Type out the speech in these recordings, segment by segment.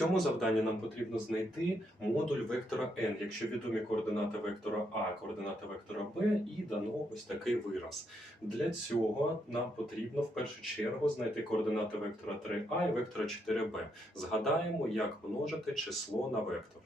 цьому завданні нам потрібно знайти модуль вектора n, якщо відомі координати вектора А, координати вектора Б, і дано ось такий вираз. Для цього нам потрібно в першу чергу знайти координати вектора 3А і вектора 4Б. Згадаємо, як множити число на вектор.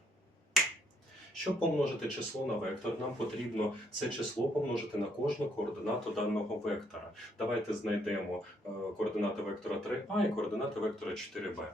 Щоб помножити число на вектор, нам потрібно це число помножити на кожну координату даного вектора. Давайте знайдемо е, координати вектора 3а і координати вектора 4b.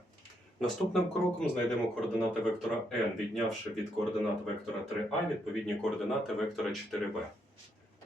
Наступним кроком знайдемо координати вектора n, віднявши від координат вектора 3а відповідні координати вектора 4b.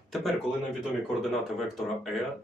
Тепер, коли нам відомі координати вектора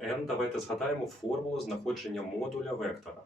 n, давайте згадаємо формулу знаходження модуля вектора.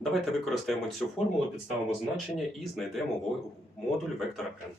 Давайте використаємо цю формулу, підставимо значення і знайдемо модуль вектора n.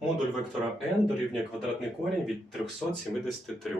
Модуль вектора n дорівнює квадратний корінь від 373.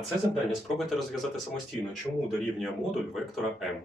А це завдання спробуйте розв'язати самостійно, чому дорівнює модуль вектора m.